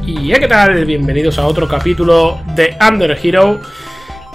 Y ¿qué tal? Bienvenidos a otro capítulo de Under Hero.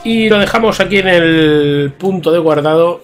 Y lo dejamos aquí en el punto de guardado,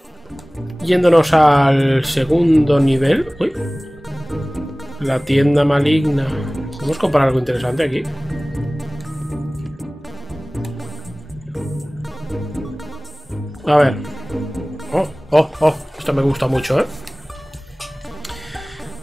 yéndonos al segundo nivel. Uy. La tienda maligna. Vamos a comprar algo interesante aquí. A ver. Oh, oh, oh. Esto me gusta mucho, ¿eh?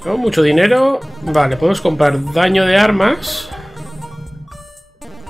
Tengo mucho dinero. Vale, podemos comprar daño de armas.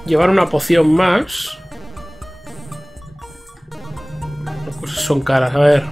Llevar una poción más. Las cosas son caras, a ver.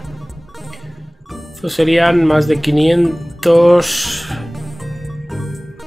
Estos serían más de 500.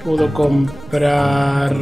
Puedo comprar...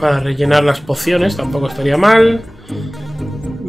Para rellenar las pociones, tampoco estaría mal.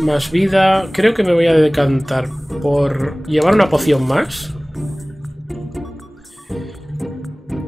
Más vida. Creo que me voy a decantar por llevar una poción más.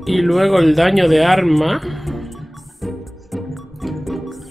Y luego el daño de arma.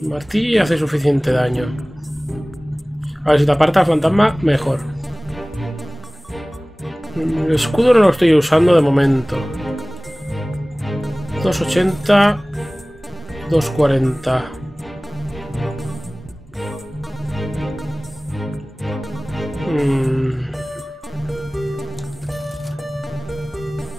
El martillo hace suficiente daño. A ver, si te aparta el fantasma, mejor. El escudo no lo estoy usando de momento. 280. 240.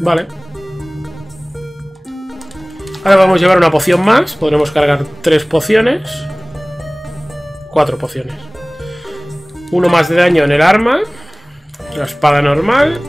Vale. Ahora vamos a llevar una poción más. Podremos cargar tres pociones. Cuatro pociones. Uno más de daño en el arma. La espada normal.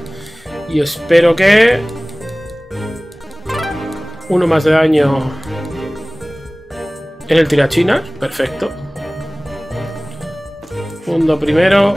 Y espero que... Uno más de daño en el tirachinas. Perfecto. Mundo primero.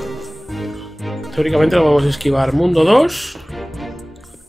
Teóricamente lo vamos a esquivar. Mundo 2.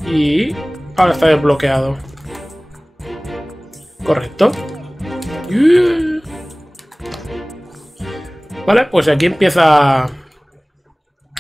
Y ahora está desbloqueado. Correcto. Vale, pues aquí empieza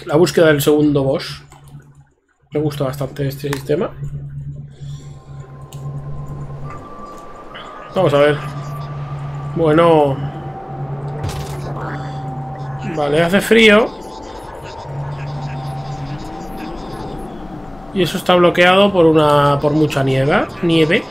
la búsqueda del segundo boss. Me gusta bastante este sistema. Vamos a ver. Bueno. Vale, hace frío. Y eso está bloqueado por una. por mucha nieve. Nieve.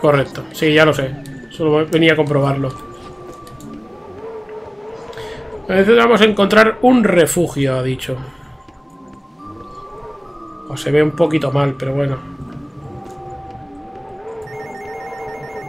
Correcto. Sí, ya lo sé. Solo venía a comprobarlo. Necesitamos encontrar un refugio, ha dicho. O se ve un poquito mal, pero bueno.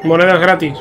Monedas gratis.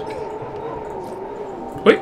Uy.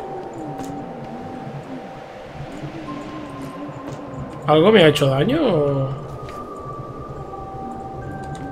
¿Algo me ha hecho daño?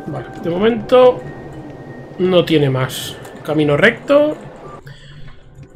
Vale, de momento no tiene más. Camino recto.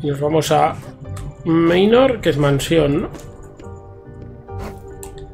Y nos vamos a Minor, que es mansión, ¿no?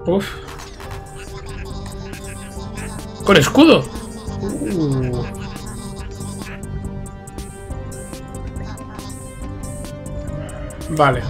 Uf. Con escudo. Uh. Vale.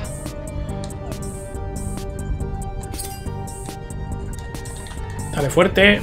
Dale fuerte.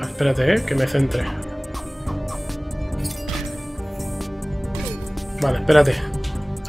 Ah, espérate, eh, que me centre. Vale, espérate.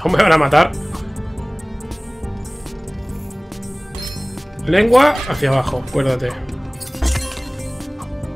Aún me van a matar. Lengua hacia abajo, acuérdate.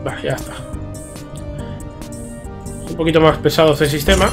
Vale, ya está. Un poquito más pesado este sistema.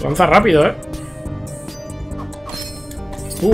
Avanza rápido, ¿eh? Uh.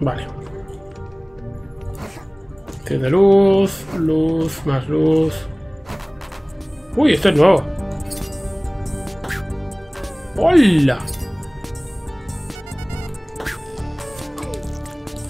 Vale. Tiene luz, luz, más luz. Uy, esto es nuevo. ¡Hola!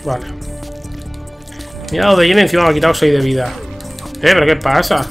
Vale. Ha dado de lleno encima me ha quitado 6 de vida. Eh, pero ¿qué pasa?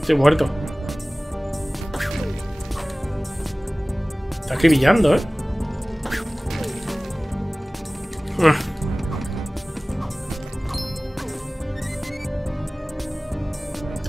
Estoy muerto. Está acribillando, ¿eh?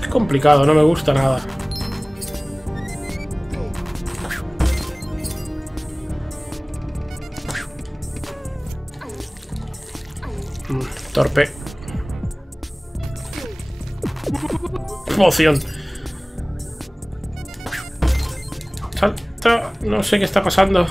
Es complicado, no me gusta nada. Torpe. Poción. No sé qué está pasando.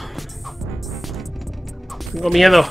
Tengo miedo.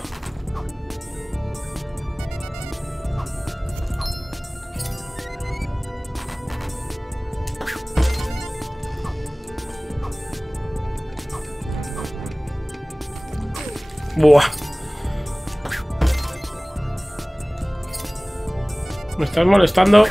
Me estás molestando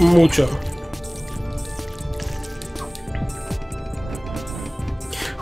mucho.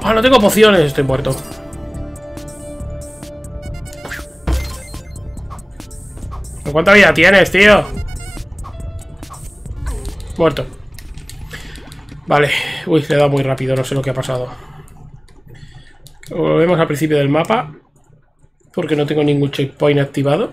Ah, no tengo pociones, estoy muerto. ¿Cuánta vida tienes, tío? Muerto. Vale. Uy, le he dado muy rápido, no sé lo que ha pasado. Volvemos al principio del mapa. Porque no tengo ningún checkpoint activado.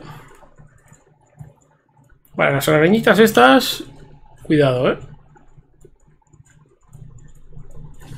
Vale, las arañitas estas... Cuidado, ¿eh?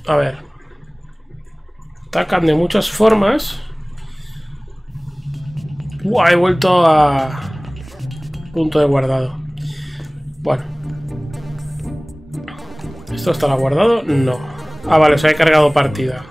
A ver. Atacan de muchas formas. Buah, he vuelto a... Punto de guardado. Bueno. ¿Esto estará guardado? No. Ah, vale, se ha cargado partida.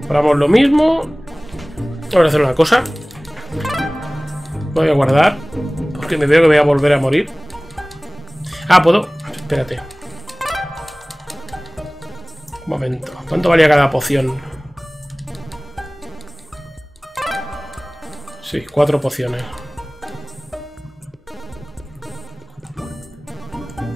Compramos lo mismo. Voy a hacer una cosa. Voy a guardar. Porque me veo que voy a volver a morir. Ah, ¿puedo? Espérate. Un momento. ¿Cuánto valía cada poción? Sí, cuatro pociones.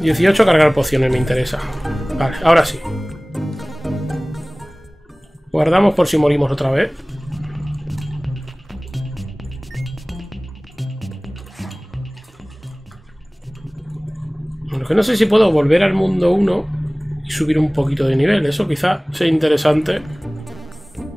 ¿18 cargar pociones me interesa. Vale, ahora sí. Guardamos por si morimos otra vez. No sé si puedo volver al mundo 1 y subir un poquito de nivel. Eso quizá sea interesante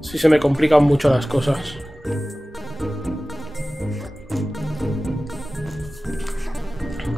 si se me complican mucho las cosas.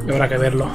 Y habrá que verlo.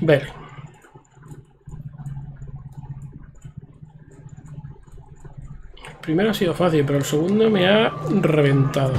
Vale. primero ha sido fácil, pero el segundo me ha reventado.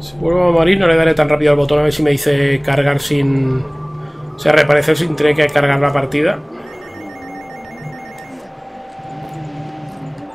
Si vuelvo a morir no le daré tan rápido al botón a ver si me dice cargar sin... O sea, reaparecer sin tener que cargar la partida.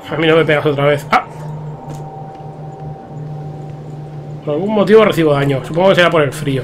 A mí no me pegas otra vez. ¡Ah! Por algún motivo recibo daño. Supongo que será por el frío.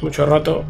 Mucho rato.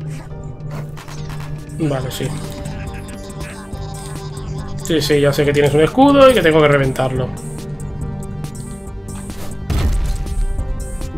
Vale, sí. Sí, sí, ya sé que tienes un escudo y que tengo que reventarlo.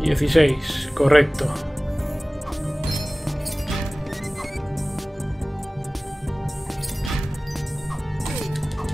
16, correcto.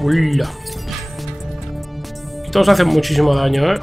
¡Ulla! Todos hacen muchísimo daño, ¿eh?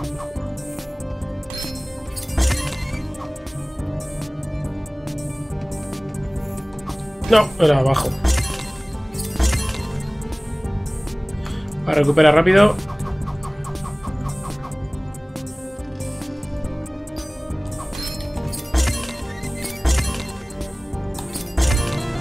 No, era abajo. recupera rápido.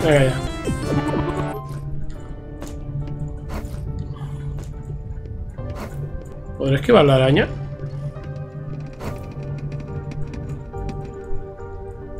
Ya. ¿Podré esquivar la araña?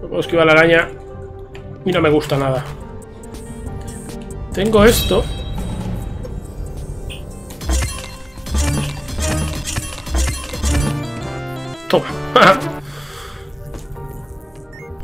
No puedo esquivar la araña y no me gusta nada. Tengo esto Toma.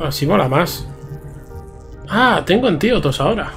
Así mola más. Ah, tengo antídotos ahora.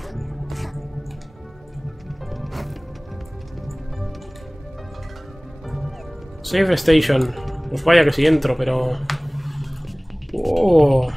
Save Station. Pues vaya que sí entro, pero... Oh.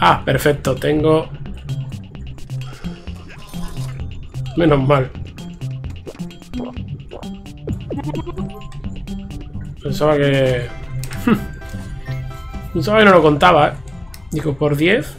Ah, perfecto. Tengo... Menos mal. Pensaba que... Pensaba que no lo contaba, ¿eh? Digo, por 10...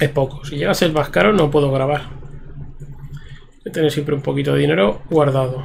Es poco. Si llega a ser más caro no puedo grabar. Hay que tener siempre un poquito de dinero guardado.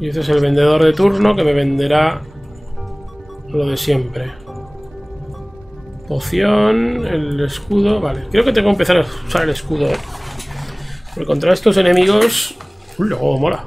Y este es el vendedor de turno que me venderá lo de siempre. Poción, el escudo. Vale, creo que tengo que empezar a usar el escudo. ¿eh? Porque contra estos enemigos. Uy, luego mola.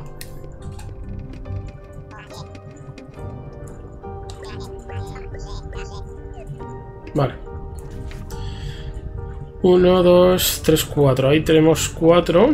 1, 2, 3, 4. Ahí tenemos 4.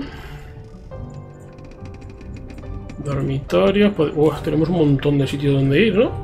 Dormitorios. Uf, tenemos un montón de sitios donde ir, ¿no?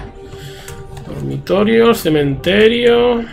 Dormitorios, cementerio.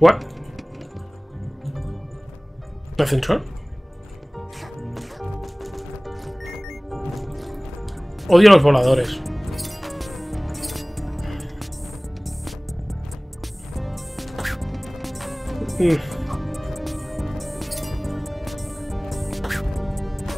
¿What? ¿Ascensor? Odio a los voladores.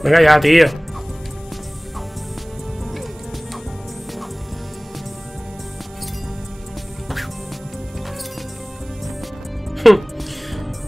Venga ya, tío.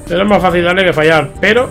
Es más fácil darle que fallar, pero...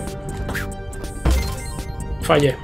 Fallé.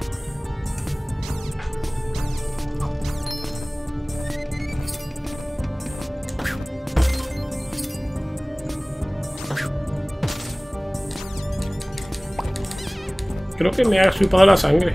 Creo que me ha chupado la sangre.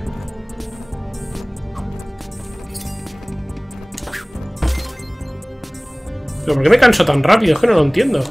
¿Pero por qué me canso tan rápido? Es que no lo entiendo.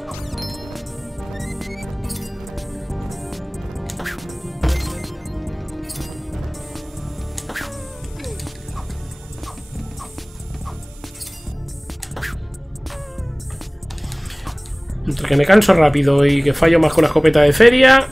Entre que me canso rápido y que fallo más con la escopeta de feria...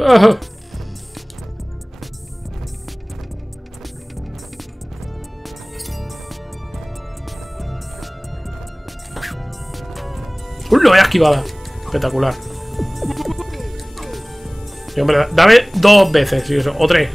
¡Ah! ¡Uy, lo he esquivado! Espectacular. Y, hombre, dame dos veces, o tres.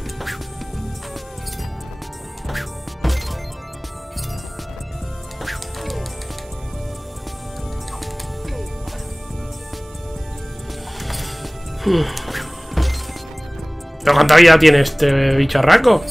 ¿Pero cuánta vida tiene este bicharraco?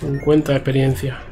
¡50 de experiencia.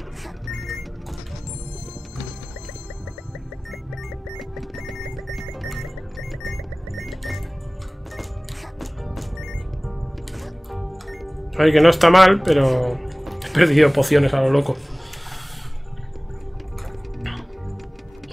A ver, que no está mal, pero he perdido pociones a lo loco.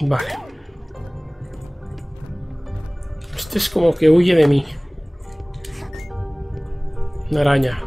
Vale. Este es como que huye de mí. Una araña.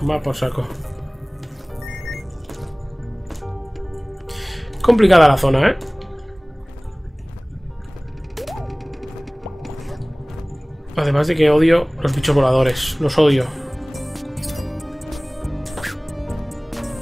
Toma por saco. Complicada la zona, ¿eh? Además de que odio los bichos voladores. Los odio.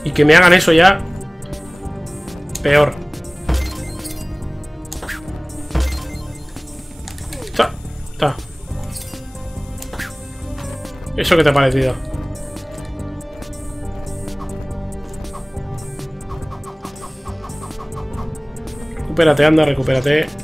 Y que me hagan eso ya... Peor. Está. Está. ¿Eso qué te ha parecido? Recupérate, anda, recupérate.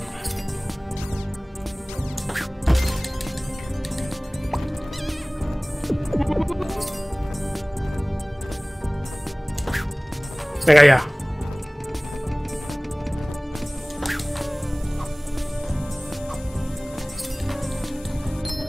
Venga ya.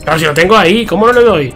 Claro, si lo tengo ahí, ¿cómo no le doy?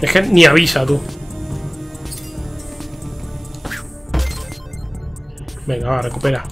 Es que ni avisa, tú. Venga, va, recupera.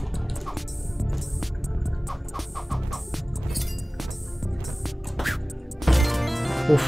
Uf.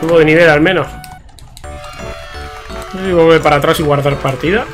Subo de nivel al menos. No sé si volver para atrás y guardar partida.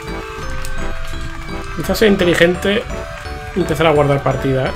Quizás sea inteligente empezar a guardar partida, ¿eh?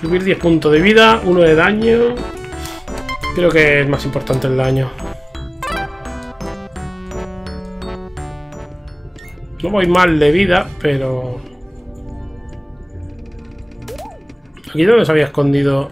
Subir 10 puntos de vida, 1 de daño. Creo que es más importante el daño. No voy mal de vida, pero... Aquí donde se había escondido...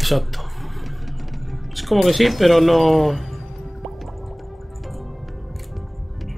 Exacto. Es como que sí, pero no...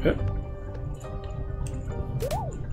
Ver.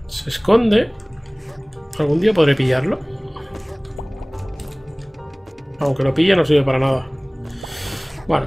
Se esconde. ¿Algún día podré pillarlo? Aunque lo pille no sirve para nada. Bueno.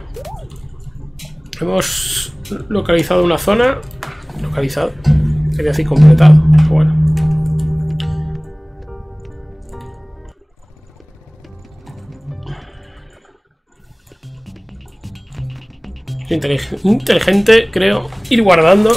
Hemos localizado una zona. Localizado. Quería decir completado. Bueno. Inteligente, creo, ir guardando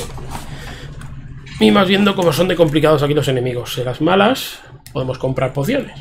y más viendo cómo son de complicados aquí los enemigos. Si las malas, podemos comprar pociones.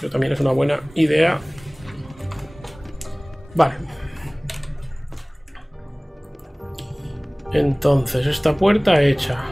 Pero también es una buena idea. Vale. Entonces, esta puerta hecha.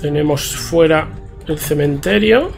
Tenemos fuera el cementerio.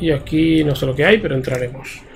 Y aquí no sé lo que hay, pero entraremos.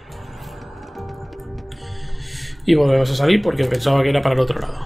Y volvemos a salir porque pensaba que era para el otro lado.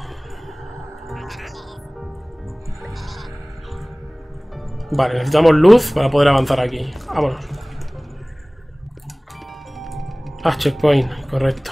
Vale, necesitamos luz para poder avanzar aquí. Vámonos. Ah, checkpoint, correcto.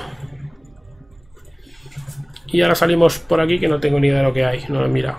Y ahora salimos por aquí que no tengo ni idea de lo que hay. No lo he mirado.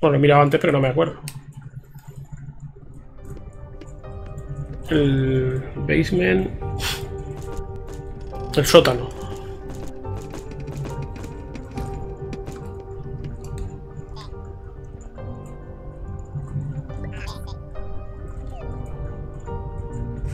Bueno, lo he mirado antes, pero no me acuerdo. El basement. El sótano.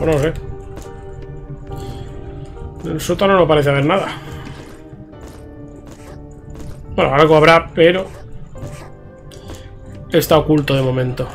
No sé. En el sótano no parece haber nada. Bueno, algo habrá, pero... Está oculto de momento.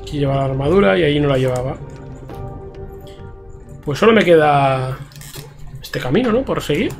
Aquí lleva la armadura y ahí no la llevaba. Pues solo me queda... Este camino, ¿no? Por seguir.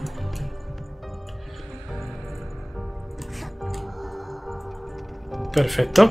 Perfecto.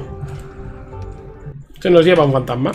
Se nos lleva un fantasma.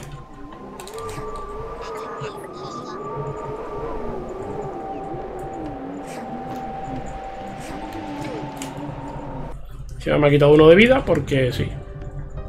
Se me ha quitado uno de vida porque sí.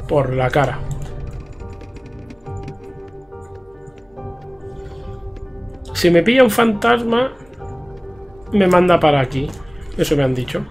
Por la cara. Si me pilla un fantasma, me manda para aquí. Eso me han dicho.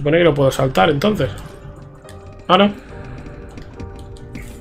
Supone que lo puedo saltar entonces. Ah, no.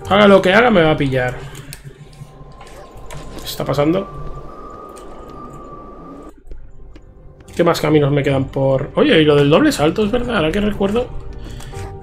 Haga lo que haga, me va a pillar. ¿Qué está pasando? ¿Qué más caminos me quedan por...? Oye, y lo del doble salto, es verdad. Ahora que recuerdo...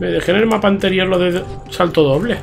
Me dejé en el mapa anterior lo de salto doble.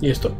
¿Y esto?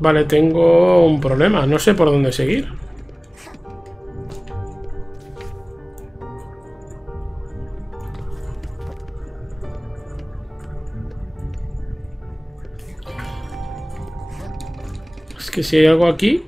Vale, tengo un problema. No sé por dónde seguir. Es que si hay algo aquí...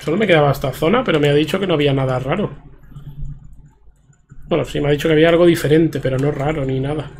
Solo me quedaba esta zona, pero me ha dicho que no había nada raro. Bueno, sí me ha dicho que había algo diferente, pero no raro ni nada.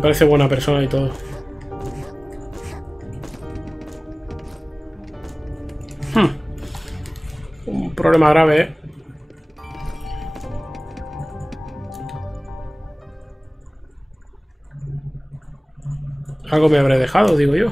Me parece buena persona y todo. Hmm. Un problema grave, ¿eh? Algo me habré dejado, digo yo.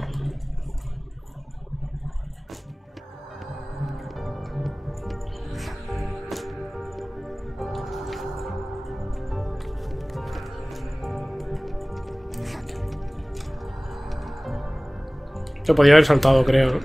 Se podía haber saltado, creo.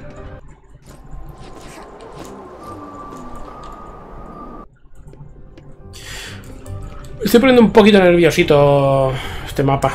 Estoy poniendo un poquito nerviosito este mapa.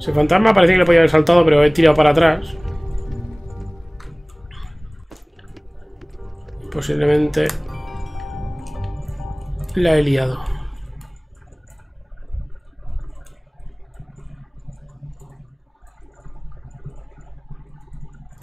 Ese fantasma parece que le podía haber saltado, pero he tirado para atrás. Posiblemente la he liado.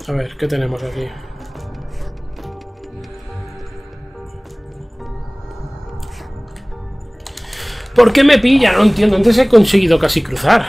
A ver, ¿qué tenemos aquí? ¿Por qué me pilla? No entiendo. Antes he conseguido casi cruzar.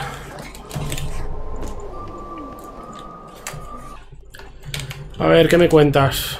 A ver, ¿qué me cuentas?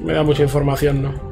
Me da mucha información, ¿no?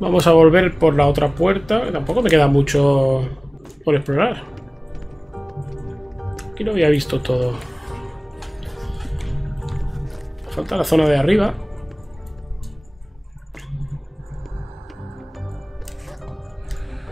Vamos a volver por la otra puerta. Tampoco me queda mucho por explorar. Aquí lo había visto todo. Falta la zona de arriba.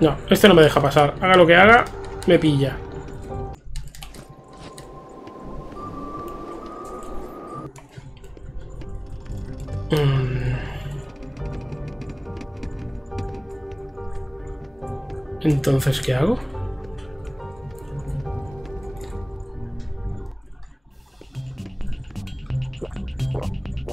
No, este no me deja pasar. Haga lo que haga, me pilla. Entonces, ¿qué hago?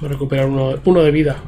Voy a recuperar uno, uno de vida.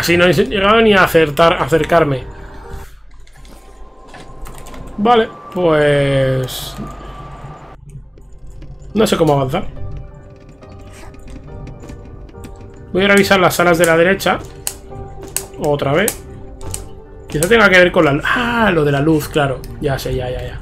Venga ya, si no he llegado ni a acertar, acercarme. Vale, pues... No sé cómo avanzar. Voy a revisar las salas de la derecha. Otra vez. Quizá tenga que ver con la... Ah, lo de la luz, claro. Ya sé, ya, ya, ya.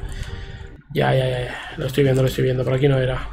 Ya, ya, ya, ya. Lo estoy viendo, lo estoy viendo. Por aquí no era.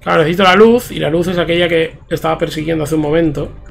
Claro, necesito la luz. Y la luz es aquella que estaba persiguiendo hace un momento.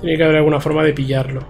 Tiene que haber alguna forma de pillarlo.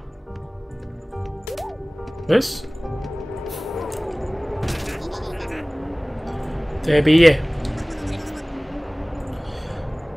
¿Ves? Te pillé.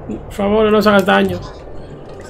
Por favor, no nos hagas daño.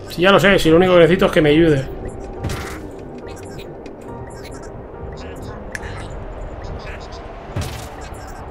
Si ya lo sé, si lo único que necesito es que me ayude.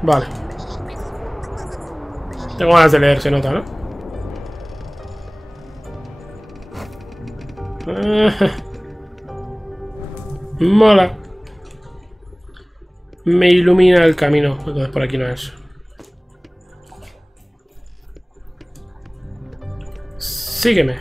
Vale. Tengo ganas de leer, se nota, ¿no? Mola. Me ilumina el camino. Entonces por aquí no es. Sígueme.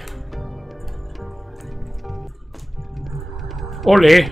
¡Ole!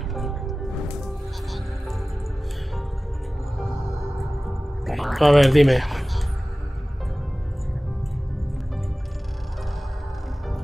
A ver, dime.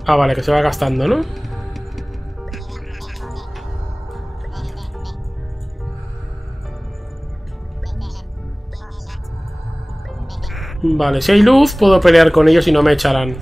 Ah, vale, que se va gastando, ¿no? Vale, si hay luz, puedo pelear con ellos y no me echarán.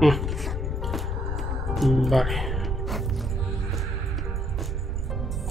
Mm. Vale.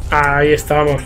Ahí estamos.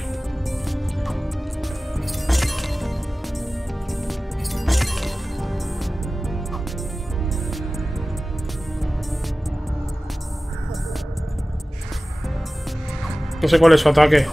No sé cuál es su ataque.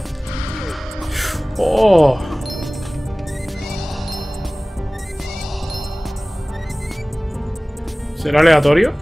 ¡Oh! ¿Será aleatorio?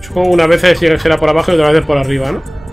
Supongo una vez será por abajo y otra vez por arriba, ¿no?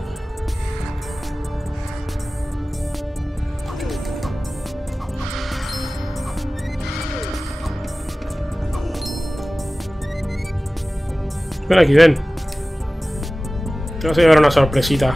Ven aquí, ven. Te vas a llevar una sorpresita.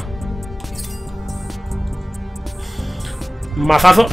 Mazazo.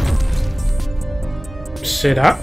¿Será?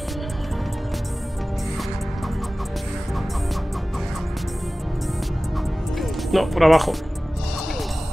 No, por abajo.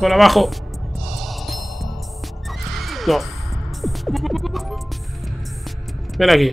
Por abajo. No. Ven aquí.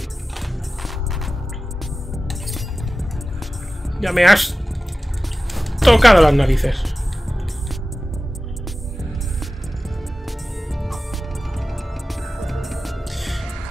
Ya me has tocado las narices.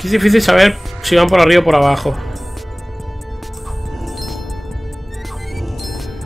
es difícil saber si van por arriba o por abajo.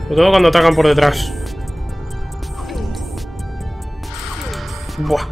Sobre todo cuando atacan por detrás. Buah.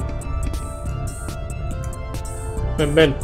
Ven, ven.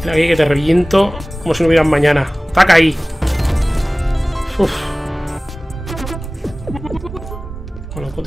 Ven aquí que te reviento como si no hubieran mañana. ¡Ataca ahí!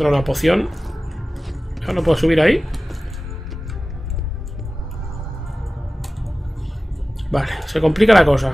Encuentro una poción. ¿Ya no puedo subir ahí? Vale, se complica la cosa.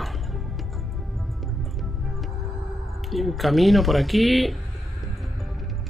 Y un camino por aquí.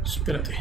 Espérate.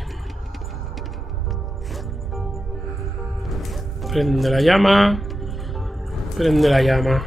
Prende la llama. Prende la llama.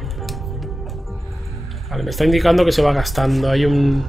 Vale, me está indicando que se va gastando. Hay un...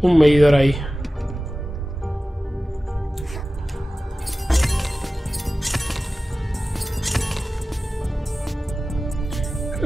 Un medidor ahí.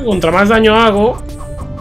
Contra más daño hago,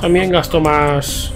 también gasto más...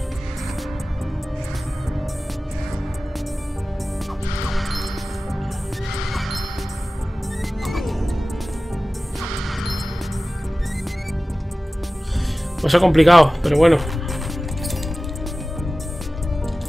Pues ha complicado, pero bueno.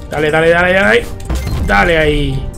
Dale, dale, dale, dale. Dale ahí.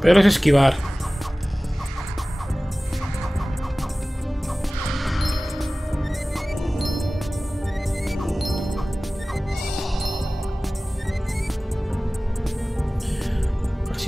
Pero es esquivar.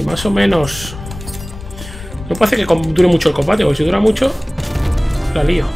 Más o menos... No parece que dure mucho el combate, porque si dura mucho, la lío.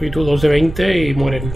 Y tú, 2 de 20 y mueren.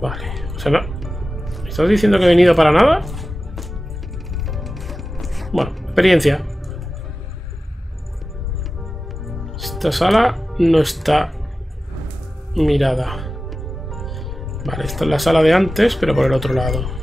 Vale. O sea, no. ¿Me estás diciendo que he venido para nada? Bueno, experiencia. Esta sala no está mirada. Vale, esta es la sala de antes, pero por el otro lado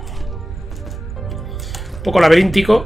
poco laberíntico.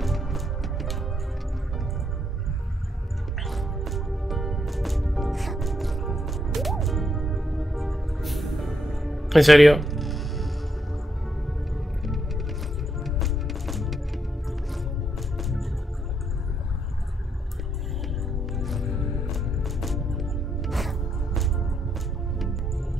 En serio.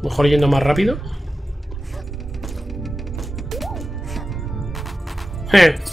Mejor yendo más rápido. Eh.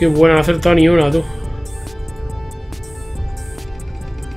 Qué buena, no acertado ni una, tú.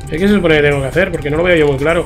¿Qué se supone que tengo que hacer? Porque no lo veo yo muy claro.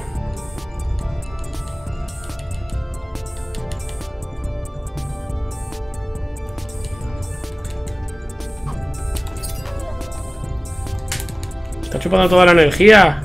Está chupando toda la energía.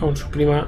Con su prima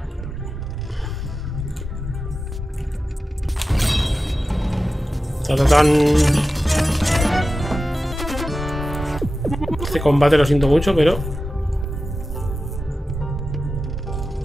Este combate lo siento mucho, pero...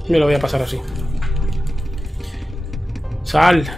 Me lo voy a pasar así. ¡Sal!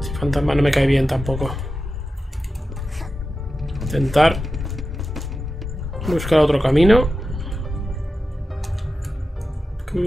Este fantasma no me cae bien tampoco. Intentar buscar otro camino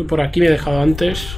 por aquí me he dejado antes.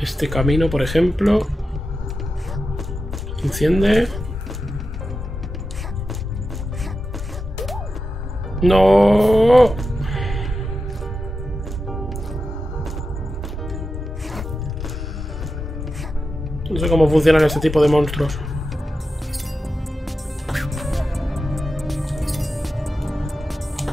Este camino, por ejemplo. Enciende. ¡No! No sé cómo funcionan este tipo de monstruos.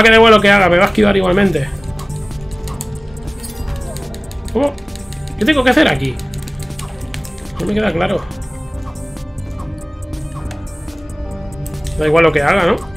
Ah, que de lo que haga, me va a esquivar igualmente. ¿Cómo? ¿Qué tengo que hacer aquí? No me queda claro. Da igual lo que haga, ¿no?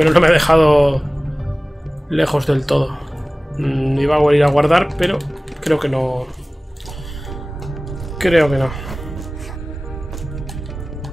Menos no me ha dejado lejos del todo. Mm, iba a ir a guardar, pero creo que no... Creo que no.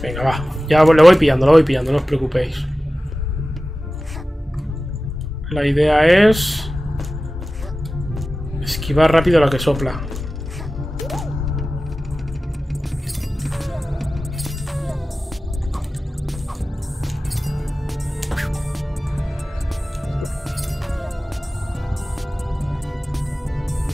Venga, va. Ya lo voy pillando, lo voy pillando, no os preocupéis. La idea es... Esquivar rápido la que sopla.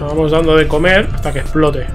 Vamos dando de comer hasta que explote.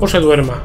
O se duerma.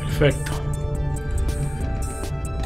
Perfecto.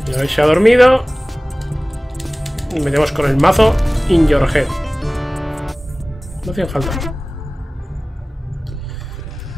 Ya se ha dormido. Y metemos con el mazo in your head. No hacía falta.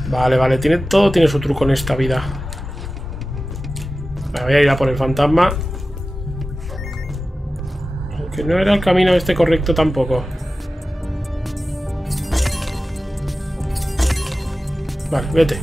Vale, vale. Tiene, todo tiene su truco en esta vida. Voy a ir a por el fantasma. Aunque no era el camino este correcto tampoco. Vale, vete.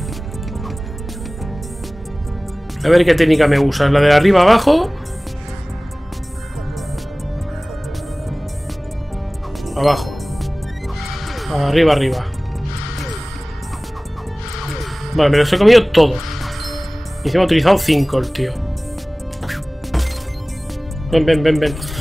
A ver qué técnica me usas. ¿La de arriba abajo? Abajo. Arriba, arriba. Vale, me los he comido todo. Y encima ha utilizado 5 el tío. Ven, ven, ven, ven.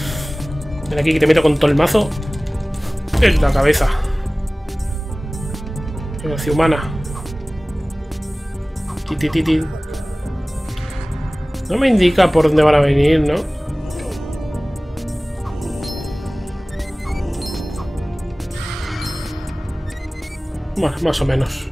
Ven aquí que te meto con todo el mazo. En la cabeza. Velocidad humana. No me indica por dónde van a venir, ¿no? Bueno, más o menos.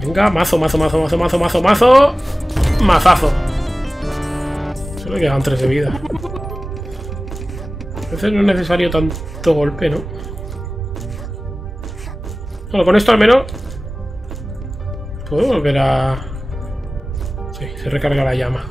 Venga, mazo, mazo, mazo, mazo, mazo, mazo, mazo. Mazazo. Solo quedan tres de vida. A veces no es necesario tanto golpe, ¿no? Bueno, con esto al menos ¿Puedo volver a...? Sí, se recarga la llama.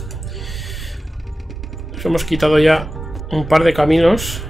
Hemos quitado ya un par de caminos.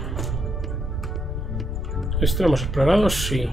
¿Este lo hemos explorado? Sí.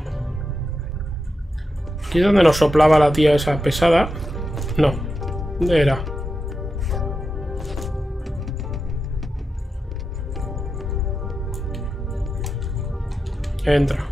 Aquí es donde nos soplaba la tía esa pesada. No. ¿Dónde era? Entra.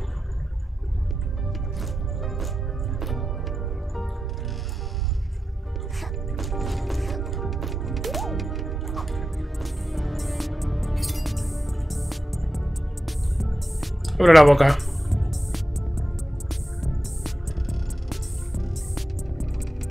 Abre la boca.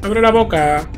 Abre la boca.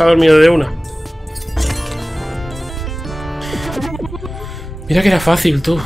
Ha dormido de una. Mira que era fácil, tú.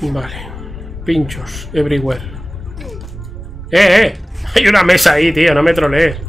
Vale. Pinchos. Everywhere. ¡Eh, eh! Hay una mesa ahí, tío. No me trolees.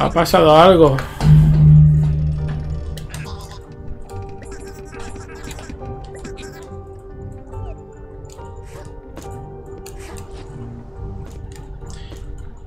Ha pasado algo.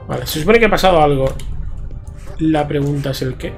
Vale, se supone que ha pasado algo. La pregunta es el qué.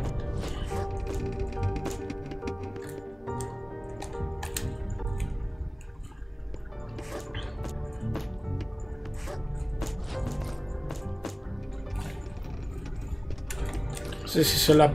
Es la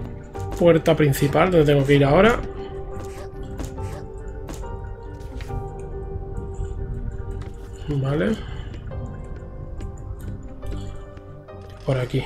puerta principal donde tengo que ir ahora. Vale. Por aquí.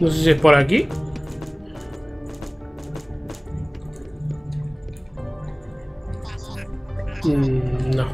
No sé si es por aquí. Mm, no.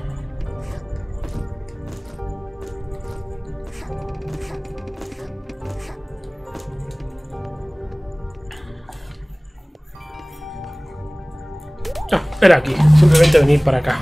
Ah, era aquí. Simplemente venir para acá.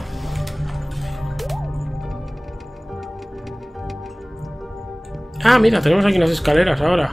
Ah, mira, tenemos aquí unas escaleras ahora.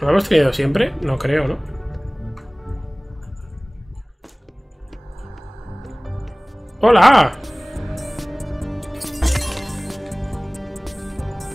¿Lo hemos tenido siempre? No creo, ¿no? ¡Hola!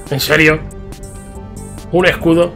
¿En serio? ¿Un escudo?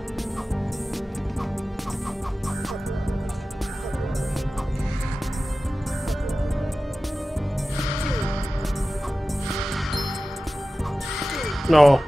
No.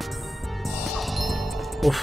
Uf.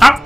¡Ah!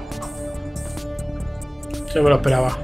Se me lo esperaba.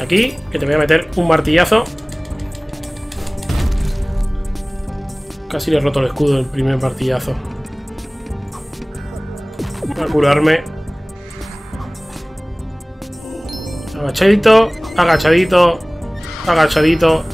Aquí, que te voy a meter un martillazo. Casi le he roto el escudo el primer martillazo. Voy a curarme. Agachadito, agachadito, agachadito,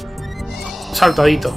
saltadito.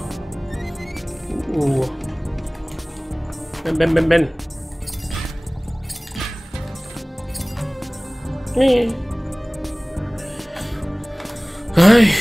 Uh. Ven, ven, ven, ven. Ay.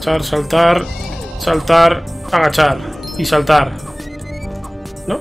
Agachar, saltar, saltar, agachar y saltar. ¿No?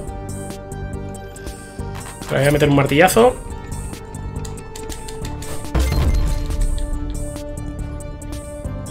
voy a meter un martillazo.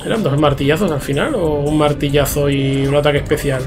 ¿Eran dos martillazos al final o un martillazo y un ataque especial?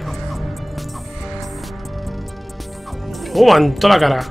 ¡Oh, toda la cara!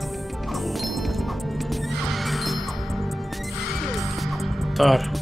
Tar.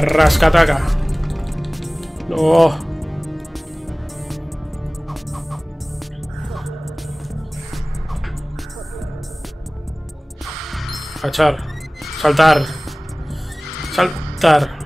Rascataca. No. Agachar. Saltar. Saltar.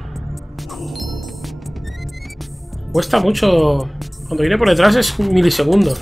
Cuesta mucho. Cuando viene por detrás es un milisegundo.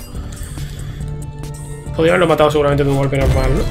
Podría haberlo matado seguramente de un golpe normal, ¿no?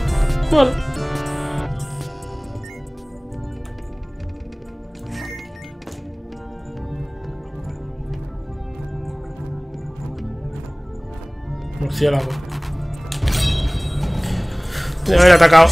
Bueno. Murciélago. Me haber atacado.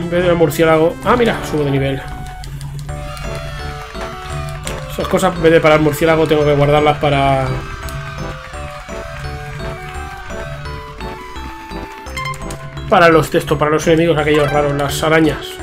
En vez de murciélago. Ah, mira, subo de nivel. Esas cosas, en vez de para el murciélago, tengo que guardarlas para... Para los textos, para los enemigos aquellos raros, las arañas.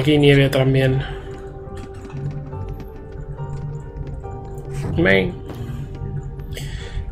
Aquí nieve también.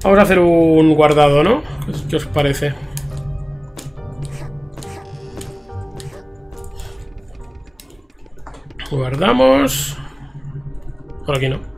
Vamos a hacer un guardado, ¿no? ¿Qué os parece? Guardamos. Por aquí no.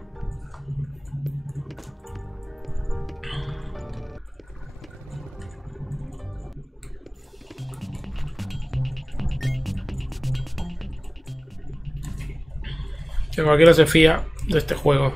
Cualquiera se fía de este juego.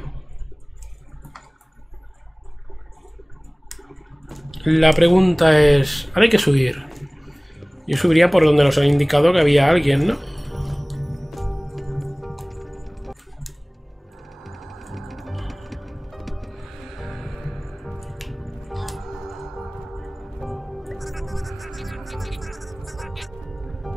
La pregunta es... Ahora hay que subir. Yo subiría por donde nos han indicado que había alguien, ¿no?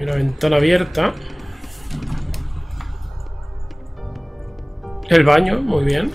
una ventana abierta. El baño, muy bien.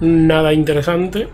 Nada interesante.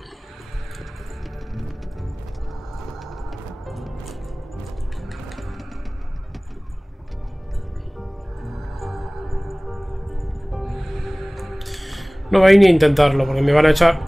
No voy ni a intentarlo porque me van a echar...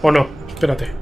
O no, espérate.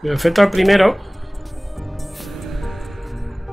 Me enfrento al primero.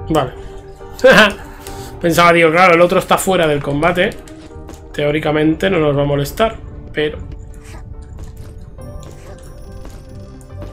Vale. Pensaba, digo, claro, el otro está fuera del combate. Teóricamente no nos va a molestar, pero...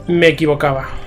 Me equivocaba.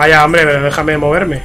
Vaya, hombre, déjame moverme.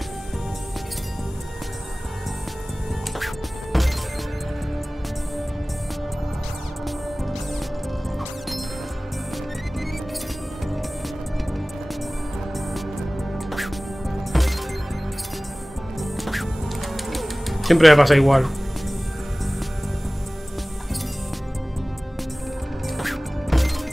Siempre me pasa igual.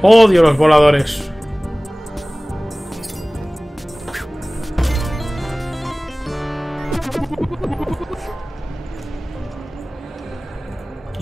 Odio los voladores.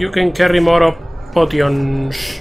You can carry more potions.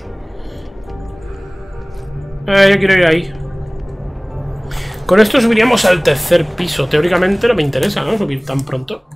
Eh, yo quiero ir ahí. Con esto subiríamos al tercer piso. Teóricamente no me interesa, ¿no? Subir tan pronto.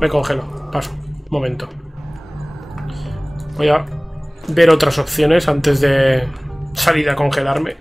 Me congelo. Paso. momento. Voy a ver otras opciones antes de salir a congelarme.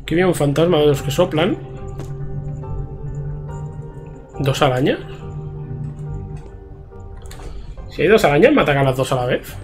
Aquí había un fantasma de los que soplan. ¿Dos arañas? Si hay dos arañas, me atacan las dos a la vez.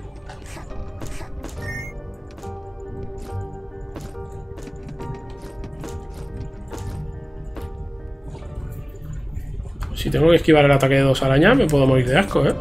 Si tengo que esquivar el ataque de dos arañas, me puedo morir de asco, ¿eh?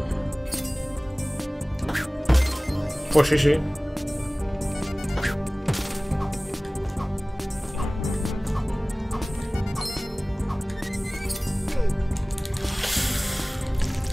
Pues sí, sí.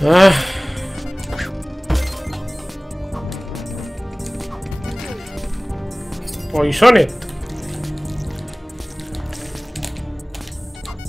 Ah.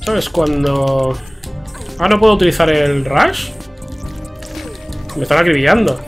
¿Sabes cuando Ah, no puedo utilizar el rush. Me están acribillando.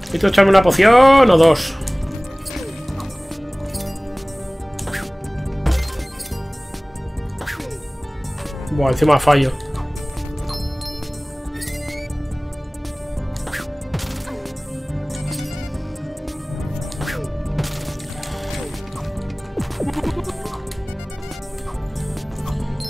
Necesito echarme una poción o dos. Buah, encima fallo.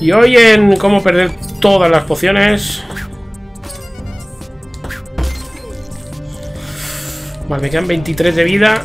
Y hoy en cómo perder todas las pociones... Vale, me quedan 23 de vida.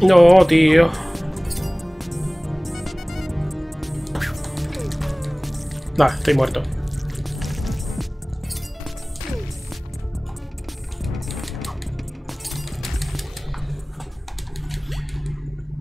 No, tío. Nada, estoy muerto.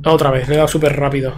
Otra vez, le he dado súper rápido.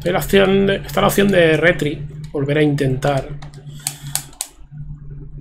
Está la opción de, está la opción de retri. Volver a intentar.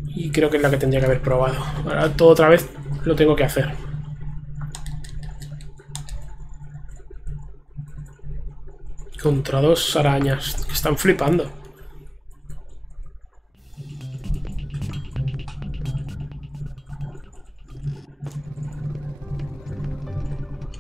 Y creo que es la que tendría que haber probado. Ahora todo otra vez lo tengo que hacer. Contra dos arañas. Que están flipando.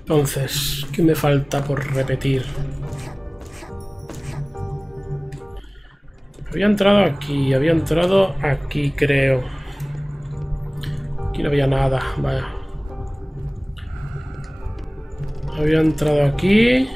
Entonces, ¿qué me falta por repetir? Había entrado aquí, había entrado aquí, creo. Aquí no había nada, vaya. Había entrado aquí.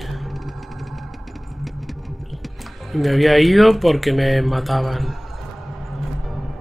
Y me había ido porque me mataban.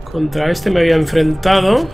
Contra este me había enfrentado.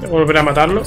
Voy a volver a matarlo.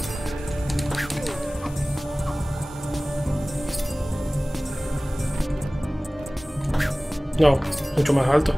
No, mucho más alto.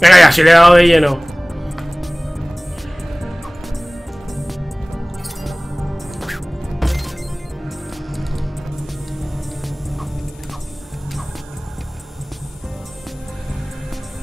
Venga ya, si le he dado de lleno.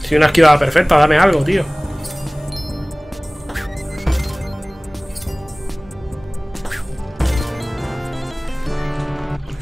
Si una esquivada perfecta, dame algo, tío.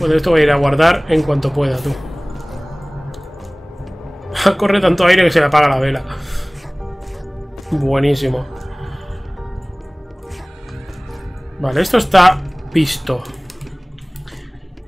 Pues esto voy a ir a guardar en cuanto pueda, tú. Corre tanto aire que se le apaga la vela. Buenísimo. Vale, esto está visto.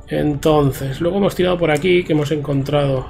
Entonces, luego hemos tirado por aquí, que hemos encontrado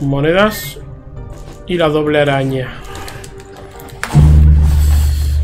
monedas y la doble araña.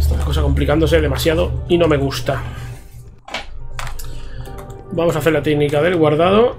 Esta cosa complicándose demasiado y no me gusta. Vamos a hacer la técnica del guardado.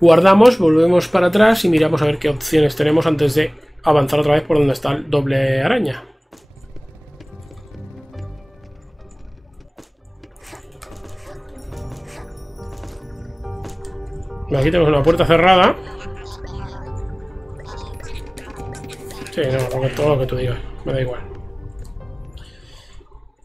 Guardamos, volvemos para atrás y miramos a ver qué opciones tenemos antes de avanzar otra vez por donde está el doble araña. Aquí tenemos una puerta cerrada. Sí, no, todo lo que tú digas. Me da igual.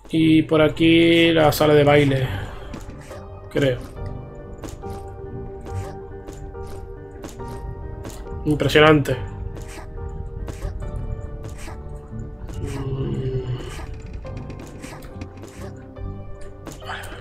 Y por aquí la sala de baile. Creo. Impresionante. Mm.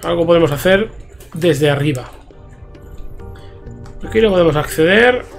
Algo podemos hacer desde arriba. Aquí no podemos acceder.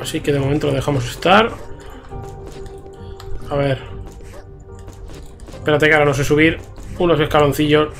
Así que de momento lo dejamos estar. A ver. Espérate que ahora no sé subir unos escaloncillos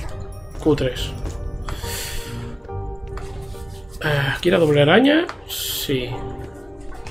cutres. Eh, ¿Aquí la doble araña? Sí.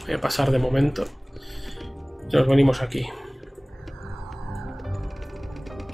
Voy a pasar de momento. Nos venimos aquí.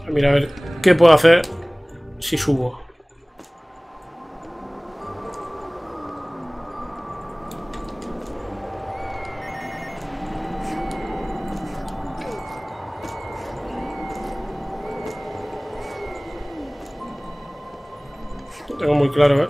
Mira, a ver qué puedo hacer si subo. Tengo muy claro, ¿eh?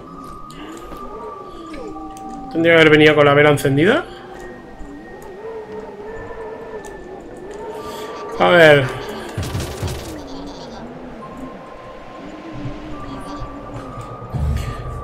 Tendría que haber venido con la vela encendida. A ver.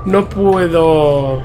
No puedo...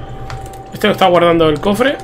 Este está guardando el cofre.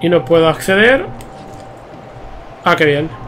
Y no puedo acceder. Ah, qué bien.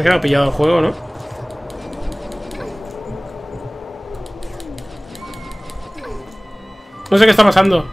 Se ha quedado pillado el juego, ¿no? No sé qué está pasando.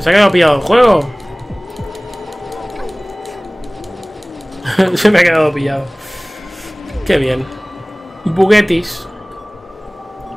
Se ha quedado pillado el juego. Se me ha quedado pillado. Qué bien. Buguetis.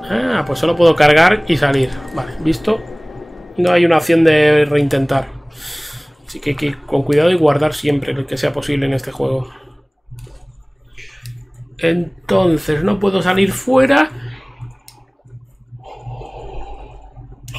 Ah, pues solo puedo cargar y salir. Vale, visto. No hay una opción de reintentar. Así que, que con cuidado y guardar siempre lo que sea posible en este juego. Entonces, no puedo salir fuera.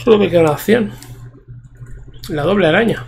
Solo me queda una opción. La doble araña.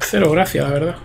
Cero gracia, la verdad.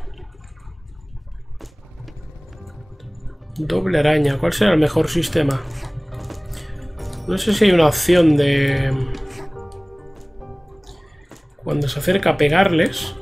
Doble araña. ¿Cuál será el mejor sistema? No sé si hay una opción de... Cuando se acerca a pegarles...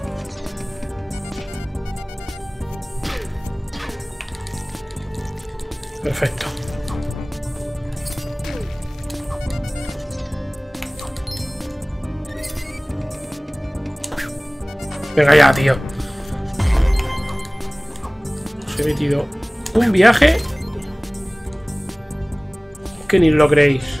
que ni lo creéis.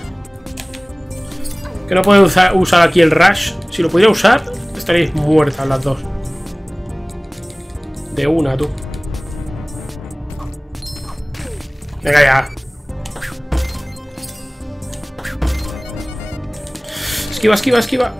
Que no puedo usar, usar aquí el rush. Si lo pudiera usar, estaréis muertas las dos. De una, tú. Venga ya. Esquiva, esquiva, esquiva.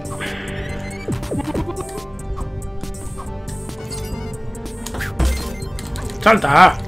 ¡Salta!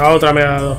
A otra me ha dado.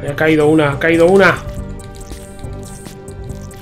Me ha caído una, ha caído una.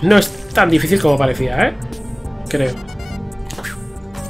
No es tan difícil como parecía, ¿eh? Creo.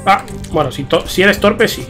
Ah, bueno, si, si eres torpe, sí.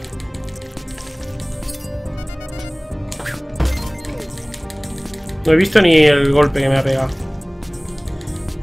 No he visto ni el golpe que me ha pegado.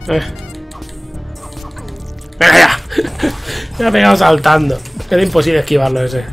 Eh. Me ha pegado saltando. Era imposible esquivarlo ese.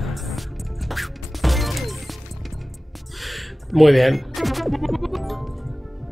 Muy bien.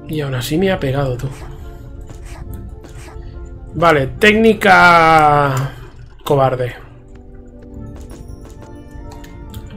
Y aún así me ha pegado tú. Vale, técnica cobarde.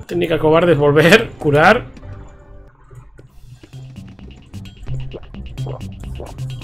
Técnica cobarde es volver, curar.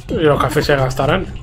Y los cafés se gastarán.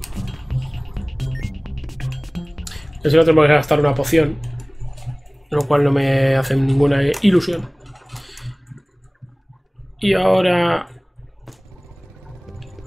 No tengo que gastar una poción. Lo cual no me hace ninguna ilusión. Y ahora...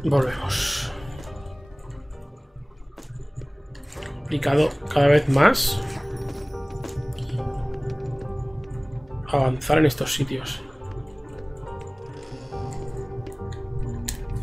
Volvemos. Complicado cada vez más. Avanzar en estos sitios.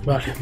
Vale.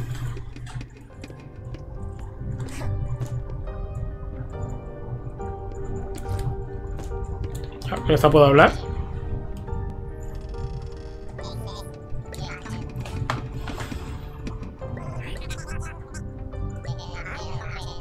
¿Con esta puedo hablar?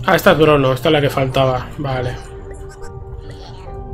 Ah, esta es Drono, esta es la que faltaba. Vale.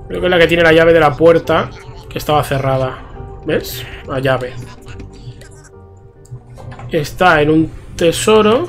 Creo que es la que tiene la llave de la puerta que estaba cerrada. ¿Ves? La llave. Está en un tesoro.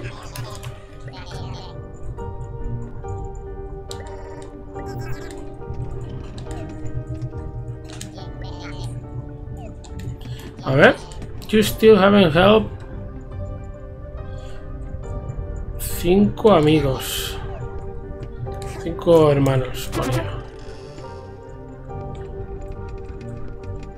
You still haven't helped. Cinco amigos. Cinco hermanos,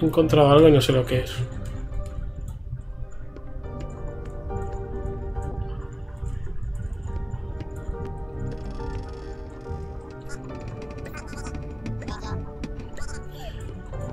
He encontrado algo y no sé lo que es.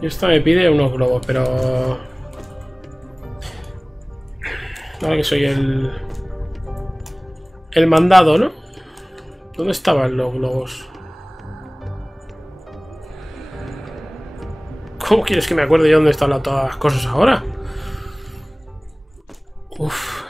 Esta me pide unos globos, pero... Ahora que soy el... El mandado, ¿no? ¿Dónde estaban los globos? ¿Cómo quieres que me acuerde yo dónde están todas las cosas ahora? Uf.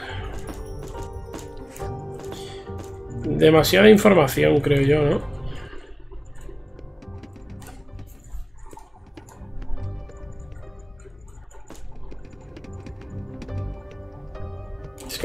Demasiada información, creo yo, ¿no?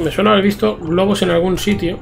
Me suena haber visto globos en algún sitio.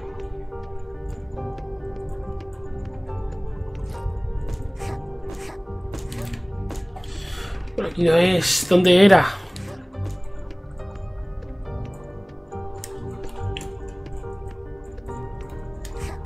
Y no es... ¿Dónde era?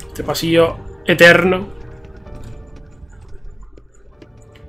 Este pasillo eterno.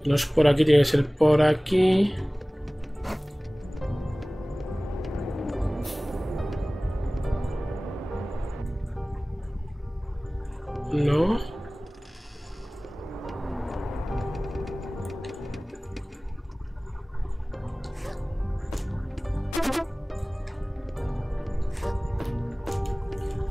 No es por aquí, tiene que ser por aquí. No.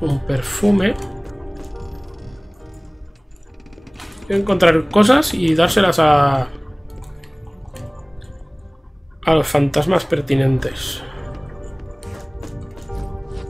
un perfume. encontrar cosas y dárselas a... A los fantasmas pertinentes.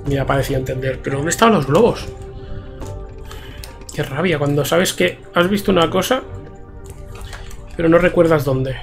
Me ha parecido entender. Pero ¿dónde estaban los globos? Qué rabia cuando sabes que has visto una cosa, pero no recuerdas dónde.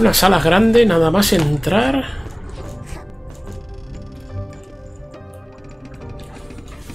Una sala grande, nada más entrar.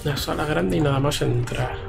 Una sala grande y nada más entrar.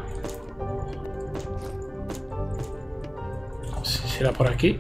Será por aquí.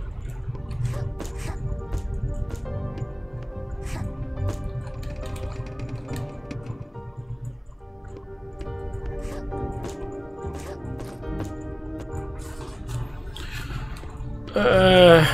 Eh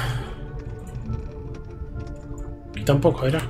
tampoco era.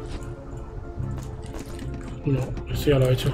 No, eso ya lo he hecho.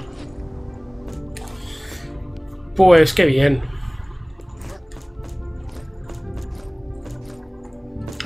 Pues qué bien.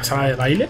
Sala de baile?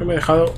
Me he dejado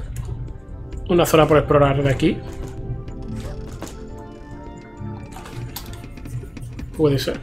una zona por explorar de aquí. Puede ser.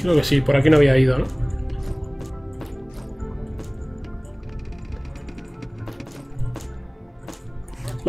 Creo que sí, por aquí no había ido, ¿no?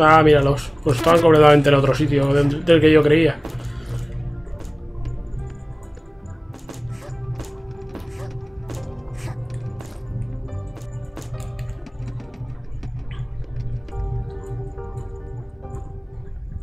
Ah, míralos. Pues estaban completamente en otro sitio del, del que yo creía.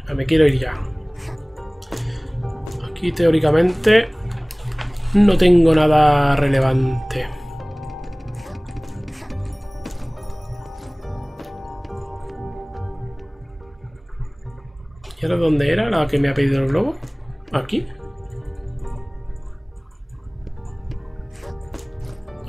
Ah, me quiero ir ya. Aquí teóricamente no tengo nada relevante. ¿Y ahora dónde era la que me ha pedido el globo? ¿Aquí?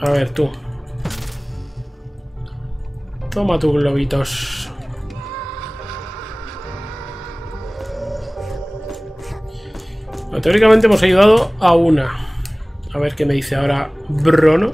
A ver, tú. Toma tus globitos. Teóricamente hemos ayudado a una. A ver qué me dice ahora Brono.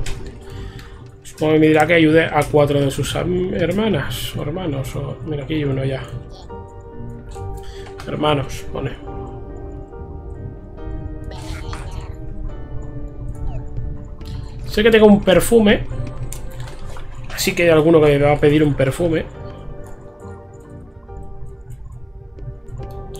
Supongo que me dirá que ayude a cuatro de sus hermanas o hermanos. Mira, aquí hay uno ya. Hermanos, pone. Sé que tengo un perfume. Así que hay alguno que me va a pedir un perfume.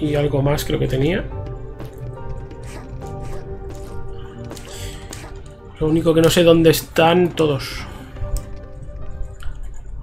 Y algo más creo que tenía. Lo único que no sé dónde están todos.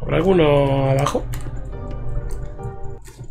¿Habrá alguno abajo?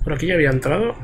Por aquí ya había entrado.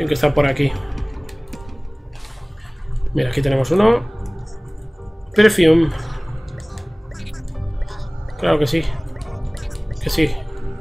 Tienen que estar por aquí. Mira, aquí tenemos uno. Perfume. Claro que sí. Que sí.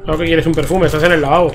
Claro que quieres un perfume, estás en el lavabo.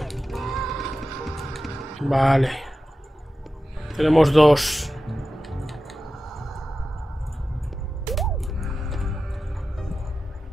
Vale. Tenemos dos.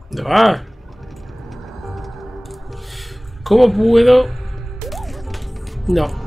¿Dónde va? ¿Cómo puedo...? No.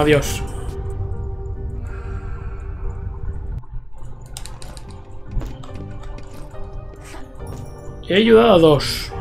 Adiós. He ayudado a dos.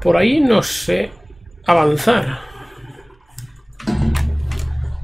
Por ahí no sé avanzar.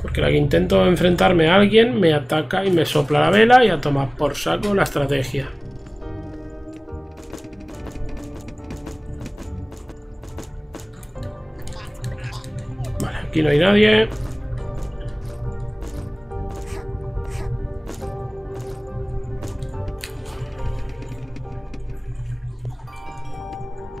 Porque la que intento enfrentarme a alguien me ataca y me sopla la vela y a tomar por saco la estrategia. Aquí no hay nadie.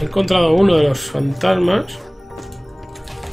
He encontrado uno de los fantasmas.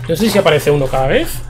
No sé si aparece uno cada vez.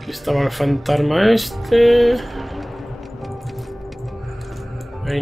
Aquí estaba el fantasma este.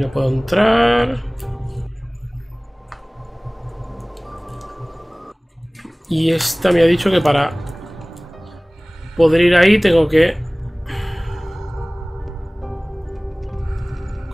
No puedo entrar. Y esta me ha dicho que para poder ir ahí tengo que...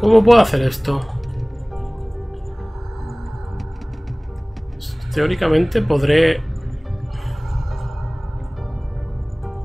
¿Cómo puedo hacer esto? Teóricamente podré...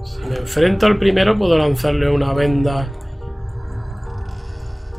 Si me enfrento al primero puedo lanzarle una venda...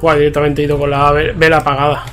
Buah, directamente he ido con la vela apagada.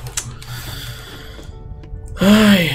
Ay...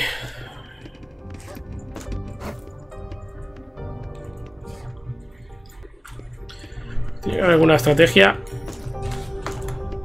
Tiene alguna estrategia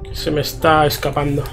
que se me está escapando.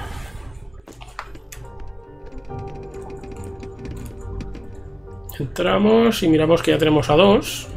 Entramos y miramos que ya tenemos a dos.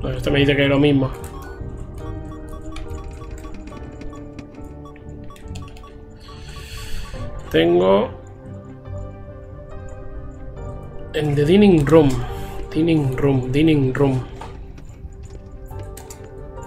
Bueno, este me dice que es lo mismo. Tengo... En The Dining Room. Dining Room, Dining Room.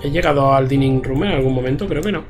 ¿He llegado al dining room en algún momento? Creo que no.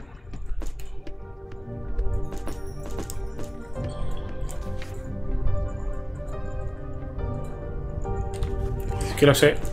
Es que no sé.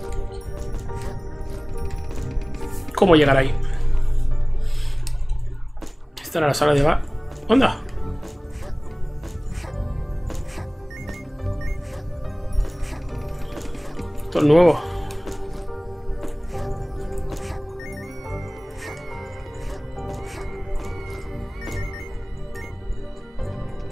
¿Cómo llegar ahí? Esta era la sala de bar. ¡Onda! Esto es nuevo.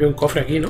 Un cofre aquí, ¿no?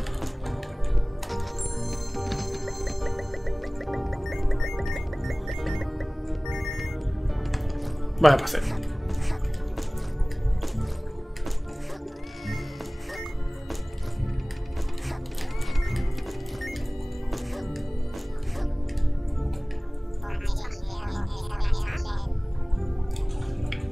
Vaya paseo.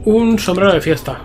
Un sombrero de fiesta.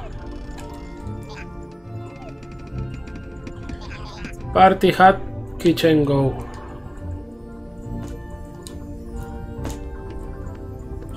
Party Hat Kitchen Go.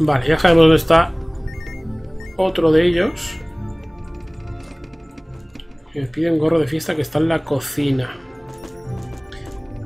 Vale, ya sabemos dónde está otro de ellos. Me pide un gorro de fiesta que está en la cocina.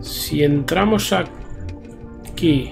Si entramos aquí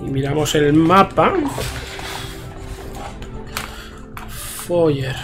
y miramos el mapa... Foyer.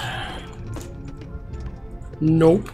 Nope.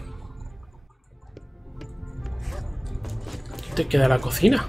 ¿Te queda la cocina?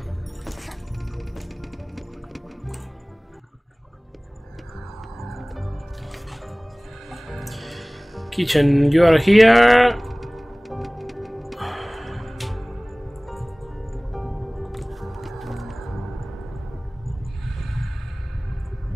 Kitchen, you are here.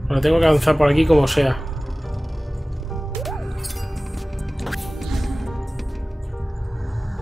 Bueno, tengo que avanzar por aquí como sea.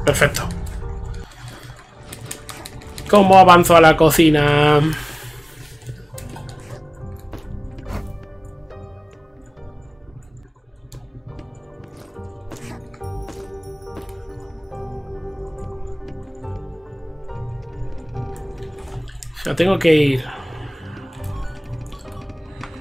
Perfecto. ¿Cómo avanzo a la cocina? Tengo que ir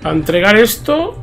a entregar esto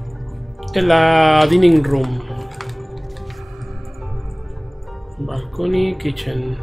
en la dining room. Balcony, kitchen.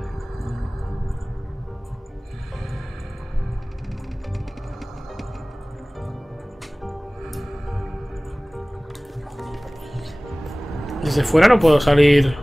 Desde fuera no puedo salir.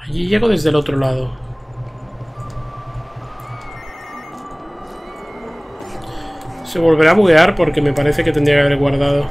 Allí llego desde el otro lado. Se volverá a buguear porque me parece que tendría que haber guardado.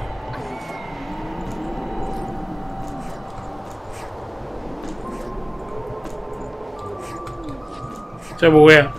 Se buguea.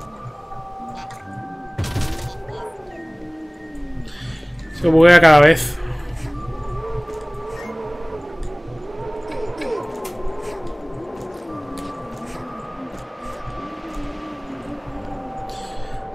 Se buguea cada vez.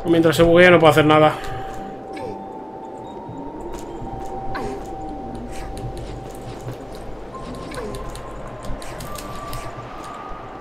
Mientras se buguea no puedo hacer nada.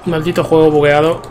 Maldito juego bugueado.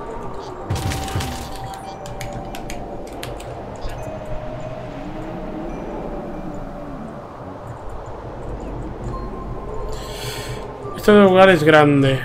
Este lugar es grande.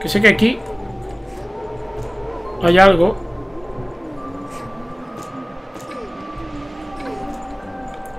Que sé que aquí hay algo.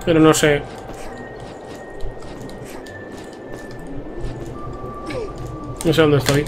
Pero no sé. No sé dónde estoy.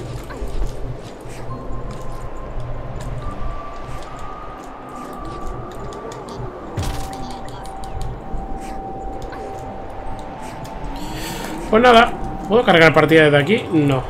Pues nada, ¿puedo cargar partida desde aquí? No.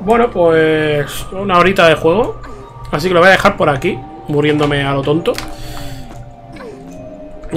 Bueno, pues una horita de juego. Así que lo voy a dejar por aquí, muriéndome a lo tonto.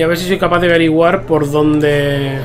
A ver si soy capaz de averiguar por dónde...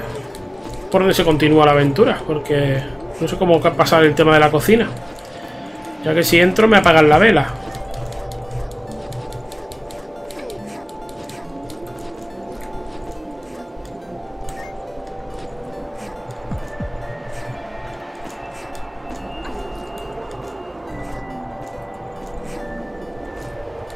Por dónde se continúa la aventura. Porque no sé cómo pasar el tema de la cocina. Ya que si entro me apagan la vela.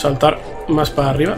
Saltar más para arriba.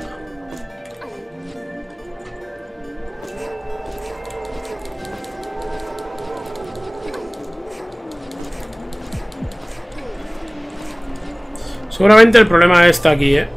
Seguramente el problema está aquí, ¿eh?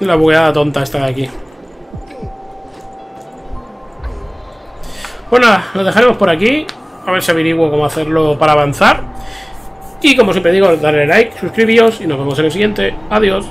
La bugueada tonta está de aquí. Bueno, lo dejaremos por aquí. A ver si averiguo cómo hacerlo para avanzar. Y como siempre digo, darle like, suscribíos y nos vemos en el siguiente. Adiós.